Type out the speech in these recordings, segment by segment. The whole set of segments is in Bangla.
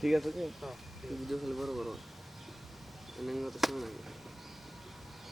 ঠিক আছে কি? ভিডিও খালি বড় বড়। এনে কত সময় লাগে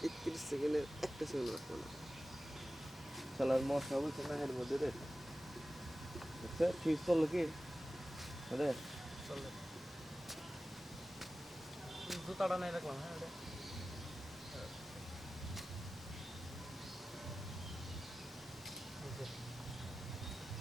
একত্রিশ সেকেন্ডে একটা সেকেন্ড রাখব না। শালার মশা বলছে না এর মধ্যে রে। আচ্ছা ঠিক চলল কি? আরে। জুতাটা নাই রাখলাম হ্যাঁ।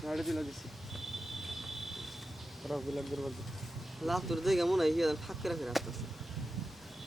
গাড়ি দিলা দিছি। লাভ তোর দেখে মনে হয়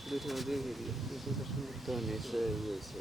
দুইটা দুই নিচে ইয়ে হয়েছে।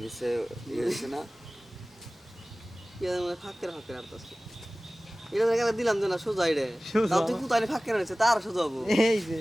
নিচে। ইয়ে হয়েছে না? কি মানে ফাঁকে ফাঁকে রাখতেছে এটা দেখে দিলাম যে না সোজা এটা। তাও তুই কুতানি ফাঁকে রাখছে তার সোজা হব। এই যে।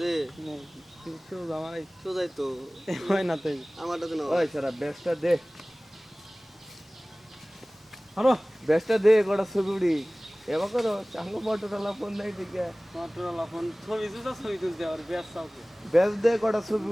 দে। আমার এই সোজাই তো। হয় না তাই। আমারটা তো না। ওই সারা বেস্টটা দে। আরও বেস্টটা দে গোটা ছবি উড়ি। করো চাঙ্গ ফোন নাই দিকে। ফোন ছবি ছবি ব্যাস দে ছবি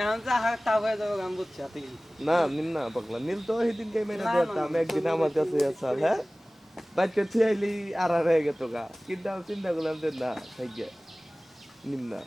এখন যা হাত তাপ হয়ে যাবে বুঝছি না নিন না পাগলা নীল তো সেদিন কে মেরে একদিন আমার কাছে আসার হ্যাঁ? বাচ্চা থুই আইলি আর আর হয়ে গেত গা। কিন্তু আমি চিন্তা করলাম যে না থাকি নিম না।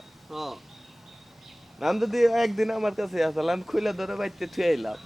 আমি যদি একদিন আমার কাছে আসলাম খুলে ধরে বাচ্চা থুই আইলাম।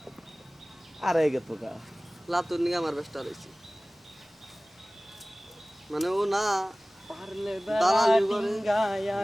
আর হয়ে গেত গা। লাতুর নিয়ে আমার ব্যস্ত রয়েছে মানে ও না পারলে দালালি করে। গায়া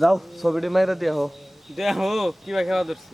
যাও ছবিটি মাইরা দিয়া হো দেখো কি বা খেলা ধরছি?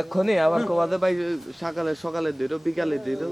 এক্ষুনি আবার কবাদে ভাই সকালে সকালে দিল বিকালে দিল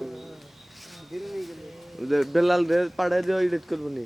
বেলাল রে পাড়ায় দিয়ে এডিট করব নি?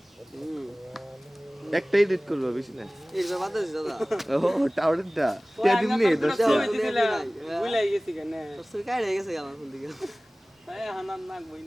একটা এডিট করব বেশি না। ও টাওয়ারটা তে দিন নি দশ দাও। ছবি দিলে বুলাই গেছি কেন? তোর ছবি গেছে আমার ফোন নাক বই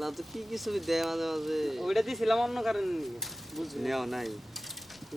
না তো কি কি ছবি দেয় মাঝে মাঝে? ওইটা দিছিলাম অন্য কারণে নিয়ে। বুঝলি? নেও নাই।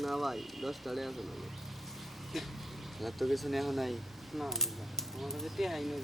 না ভাই দশটা ডে আছে না তো কিছু নেও নাই। না আমার কাছে টেহাই নেই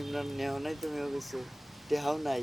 ইমরান নেও নাই তুমিও কিছু। টেহাও নাই।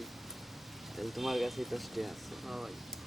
তাহলে তোমার কাছে দশটি আছে।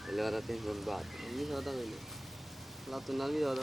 হ্যাঁ ভাই তাহলে ওরা তিনজন বাদ আমি কথা হইলে লাতুর নামি দাদা